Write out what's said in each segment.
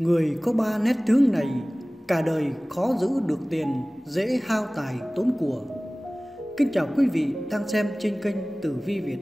Người có ba nét tướng này cả đời khó giữ được tiền, dễ hao tài tốn của. Kính chào quý vị đang xem trên kênh Tử Vi Việt.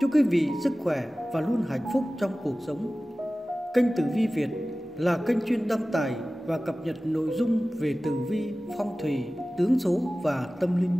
Chúc quý vị sức khỏe và luôn hạnh phúc trong cuộc sống. Kênh Tử Vi Việt là kênh chuyên đăng tải và cập nhật nội dung về tử vi, phong thủy, tướng số và tâm linh.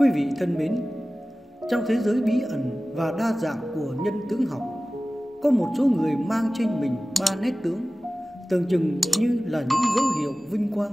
Quý vị thân mến, trong thế giới bí ẩn và đa dạng của nhân tướng học, có một số người mang trên mình ba nét tướng tưởng chừng như là những dấu hiệu vinh quang.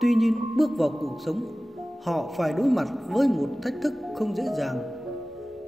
Tuy nhiên, bước vào cuộc sống, họ phải đối mặt với một thách thức không dễ dàng.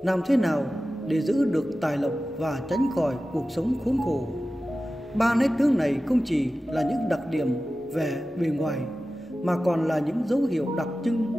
Làm thế nào để giữ được tài lộc và tránh khỏi cuộc sống khốn khổ? Ba nét tướng này không chỉ là những đặc điểm về bề ngoài mà còn là những dấu hiệu đặc trưng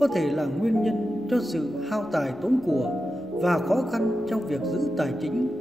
có thể là nguyên nhân cho sự hao tài tốn của và khó khăn trong việc giữ tài chính.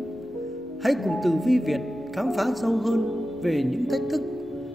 Hãy cùng Từ Vi Việt khám phá sâu hơn về những thách thức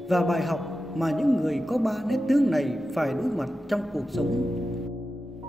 và bài học mà những người có ba nét tướng này phải đối mặt trong cuộc sống.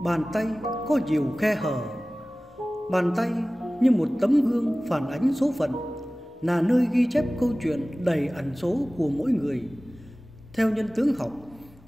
Bàn tay có nhiều khe hở. Bàn tay như một tấm gương phản ánh số phận, là nơi ghi chép câu chuyện đầy ẩn số của mỗi người. Theo nhân tướng học,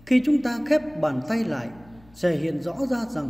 khi chúng ta khép bàn tay lại sẽ hiện rõ ra rằng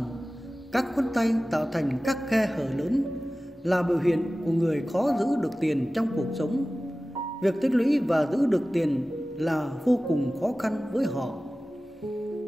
các ngón tay tạo thành các khe hở lớn là biểu hiện của người khó giữ được tiền trong cuộc sống Việc tích lũy và giữ được tiền là vô cùng khó khăn với họ.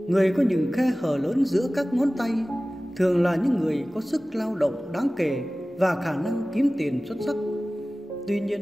Người có những khe hở lớn giữa các ngón tay thường là những người có sức lao động đáng kể và khả năng kiếm tiền xuất sắc. Tuy nhiên,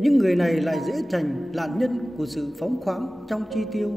những người này lại dễ thành nạn nhân của sự phóng khoáng trong chi tiêu.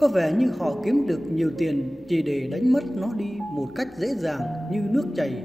Có vẻ như họ kiếm được nhiều tiền chỉ để đánh mất nó đi một cách dễ dàng như nước chảy.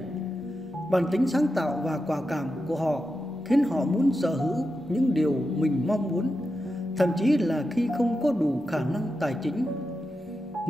Bản tính sáng tạo và quả cảm của họ khiến họ muốn sở hữu những điều mình mong muốn, thậm chí là khi không có đủ khả năng tài chính.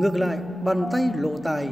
Ngược lại, bàn tay lộ tài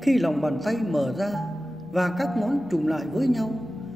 khi lòng bàn tay mở ra và các ngón trùng lại với nhau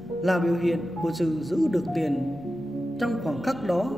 là biểu hiện của sự giữ được tiền. Trong khoảng khắc đó,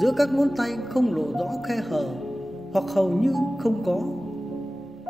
giữa các ngón tay không lộ rõ khe hở hoặc hầu như không có.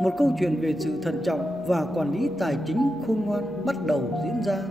Một câu chuyện về sự thận trọng và quản lý tài chính khôn ngoan bắt đầu diễn ra.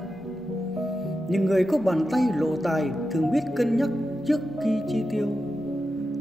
Những người có bàn tay lộ tài thường biết cân nhắc trước khi chi tiêu,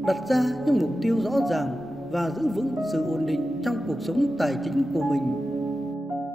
đặt ra những mục tiêu rõ ràng và giữ vững sự ổn định trong cuộc sống tài chính của mình.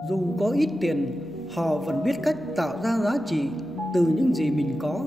Dù có ít tiền, họ vẫn biết cách tạo ra giá trị từ những gì mình có.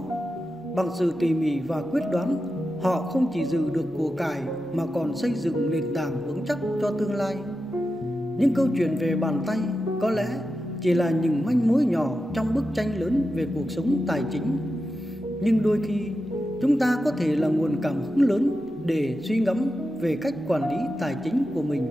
Bằng sự tỉ mỉ và quyết đoán, họ không chỉ giữ được của cải mà còn xây dựng nền tảng vững chắc cho tương lai. Những câu chuyện về bàn tay có lẽ chỉ là những manh mối nhỏ trong bức tranh lớn về cuộc sống tài chính. Nhưng đôi khi, chúng ta có thể là nguồn cảm hứng lớn để suy ngẫm về cách quản lý tài chính của mình.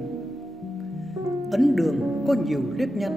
Ấn đường có nhiều nếp nhăn.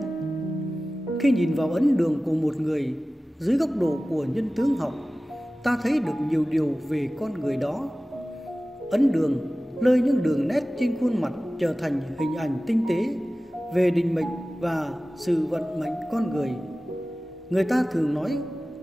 Khi nhìn vào ấn đường của một người dưới góc độ của nhân tướng học, ta thấy được nhiều điều về con người đó. Ấn đường, nơi những đường nét trên khuôn mặt trở thành hình ảnh tinh tế về định mệnh và sự vận mệnh con người. Người ta thường nói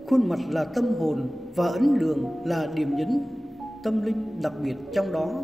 khuôn mặt là tâm hồn và ấn đường là điểm nhấn tâm linh đặc biệt trong đó.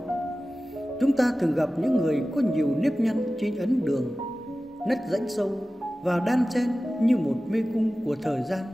Chúng ta thường gặp những người có nhiều nếp nhăn trên ấn đường, nét rãnh sâu và đan xen như một mê cung của thời gian.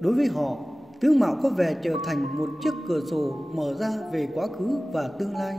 Đối với họ, tướng mạo có vẻ trở thành một chiếc cửa sổ mở ra về quá khứ và tương lai.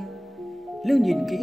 Nếu nhìn kỹ,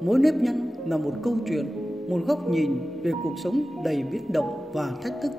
mỗi nếp nhăn là một câu chuyện một góc nhìn về cuộc sống đầy biến động và thách thức.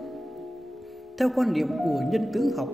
Theo quan niệm của nhân tướng học,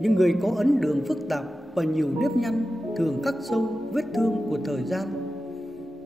những người có ấn đường phức tạp và nhiều nếp nhăn thường cắt sâu vết thương của thời gian.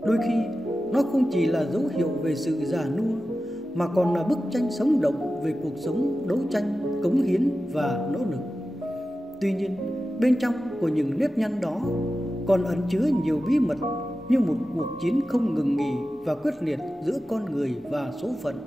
Đôi khi, nó không chỉ là dấu hiệu về sự già nua mà còn là bức tranh sống động về cuộc sống đấu tranh, cống hiến và nỗ lực. Tuy nhiên, bên trong của những nếp nhăn đó còn ẩn chứa nhiều bí mật như một cuộc chiến không ngừng nghỉ và quyết liệt giữa con người và số phận.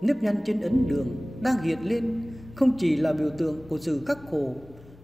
Nếp nhăn trên ấn đường đang hiện lên không chỉ là biểu tượng của sự khắc khổ,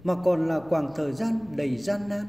mà còn là khoảng thời gian đầy gian nan.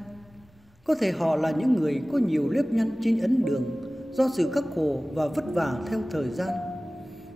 Có thể họ là những người có nhiều nếp nhăn trên ấn đường do sự khắc khổ và vất vả theo thời gian.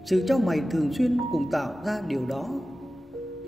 Sự trao mày thường xuyên cùng tạo ra điều đó.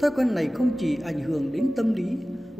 Thói quen này không chỉ ảnh hưởng đến tâm lý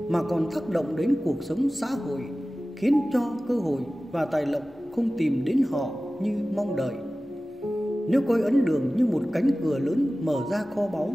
mà còn tác động đến cuộc sống xã hội khiến cho cơ hội và tài lộc không tìm đến họ như mong đợi. Nếu coi ấn đường như một cánh cửa lớn mở ra kho báu,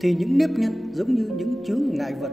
thì những nếp nhăn giống như những chướng ngại vật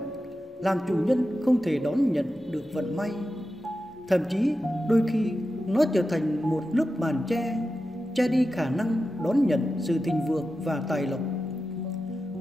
làm chủ nhân không thể đón nhận được vận may thậm chí đôi khi nó trở thành một lớp màn che che đi khả năng đón nhận sự thịnh vượng và tài lộc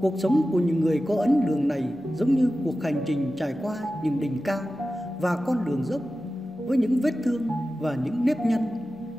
cuộc sống của những người có ấn đường này giống như cuộc hành trình trải qua những đỉnh cao và con đường dốc với những vết thương và những nếp nhăn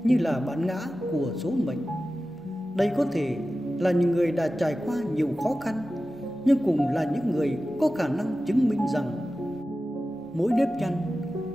như là bản ngã của số mệnh. Đây có thể là những người đã trải qua nhiều khó khăn, nhưng cũng là những người có khả năng chứng minh rằng mỗi nếp nhăn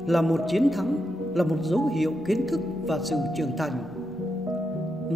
là một chiến thắng, là một dấu hiệu kiến thức và sự trưởng thành.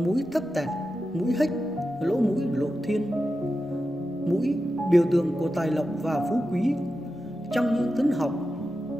Mũi thấp tẹt, mũi hếch, lỗ mũi lộ thiên mũi, biểu tượng của tài lộc và phú quý. Trong những tính học,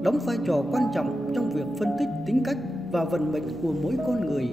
đóng vai trò quan trọng trong việc phân tích tính cách và vận mệnh của mỗi con người.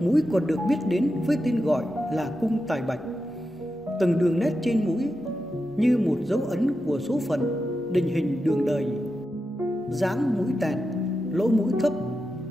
Mũi còn được biết đến với tên gọi là cung tài bạch. Từng đường nét trên mũi như một dấu ấn của số phận, định hình đường đời. Dáng mũi tẹt, lỗ mũi thấp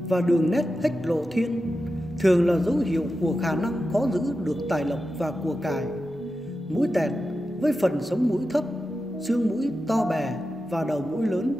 và đường nét hách lộ thiên thường là dấu hiệu của khả năng có giữ được tài lộc và của cải mũi tẹt với phần sống mũi thấp, xương mũi to bè và đầu mũi lớn,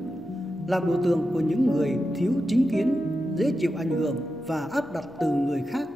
là biểu tượng của những người thiếu chính kiến, dễ chịu ảnh hưởng và áp đặt từ người khác.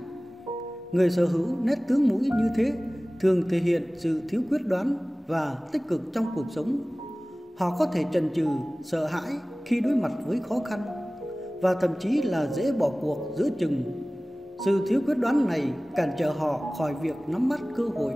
Người sở hữu nét tướng mũi như thế thường thể hiện sự thiếu quyết đoán và tích cực trong cuộc sống. Họ có thể chần chừ, sợ hãi khi đối mặt với khó khăn và thậm chí là dễ bỏ cuộc giữa chừng. Sự thiếu quyết đoán này cản trở họ khỏi việc nắm bắt cơ hội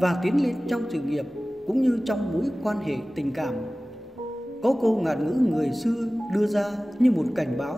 và tiến lên trong sự nghiệp cũng như trong mối quan hệ tình cảm. Có câu ngạn ngữ người xưa đưa ra như một cảnh báo,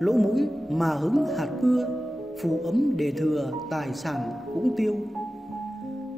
lỗ mũi mà hứng hạt mưa, phù ấm để thừa tài sản cũng tiêu.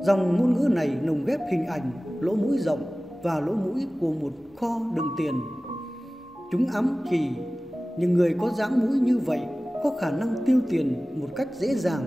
Dòng ngôn ngữ này nồng ghép hình ảnh lỗ mũi rộng và lỗ mũi của một kho đựng tiền. Chúng ám chỉ, những người có dáng mũi như vậy có khả năng tiêu tiền một cách dễ dàng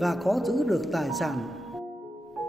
và khó giữ được tài sản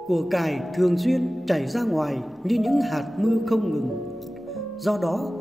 của cải thường xuyên chảy ra ngoài như những hạt mưa không ngừng. Do đó,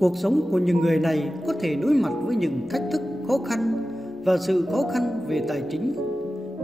cuộc sống của những người này có thể đối mặt với những thách thức khó khăn và sự khó khăn về tài chính.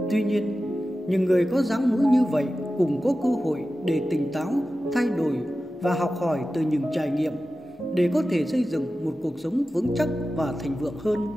Tuy nhiên, những người có dáng mũi như vậy cũng có cơ hội để tỉnh táo, thay đổi và học hỏi từ những trải nghiệm để có thể xây dựng một cuộc sống vững chắc và thành vượng hơn.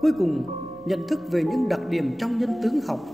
Cuối cùng, nhận thức về những đặc điểm trong nhân tướng học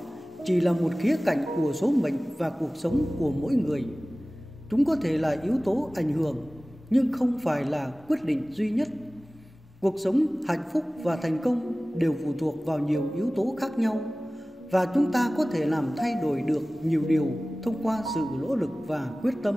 chỉ là một khía cạnh của số mệnh và cuộc sống của mỗi người. Chúng có thể là yếu tố ảnh hưởng, nhưng không phải là quyết định duy nhất. Cuộc sống hạnh phúc và thành công đều phụ thuộc vào nhiều yếu tố khác nhau, và chúng ta có thể làm thay đổi được nhiều điều thông qua sự nỗ lực và quyết tâm.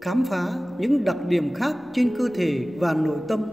Khám phá những đặc điểm khác trên cơ thể và nội tâm.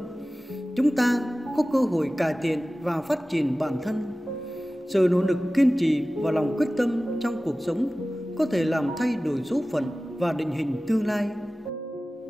Chúng ta có cơ hội cải thiện và phát triển bản thân sự nỗ lực kiên trì và lòng quyết tâm trong cuộc sống có thể làm thay đổi số phận và định hình tương lai.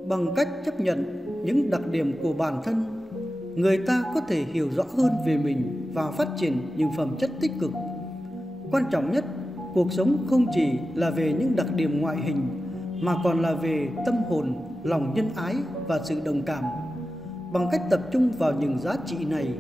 Bằng cách chấp nhận những đặc điểm của bản thân, người ta có thể hiểu rõ hơn về mình và phát triển những phẩm chất tích cực. Quan trọng nhất, cuộc sống không chỉ là về những đặc điểm ngoại hình, mà còn là về tâm hồn, lòng nhân ái và sự đồng cảm. Bằng cách tập trung vào những giá trị này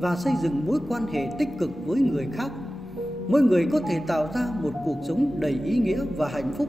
và xây dựng mối quan hệ tích cực với người khác. Mỗi người có thể tạo ra một cuộc sống đầy ý nghĩa và hạnh phúc,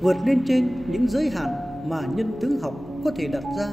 vượt lên trên những giới hạn mà nhân tướng học có thể đặt ra.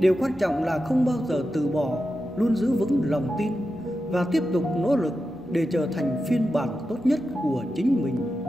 Điều quan trọng là không bao giờ từ bỏ, luôn giữ vững lòng tin và tiếp tục nỗ lực để trở thành phiên bản tốt nhất của chính mình.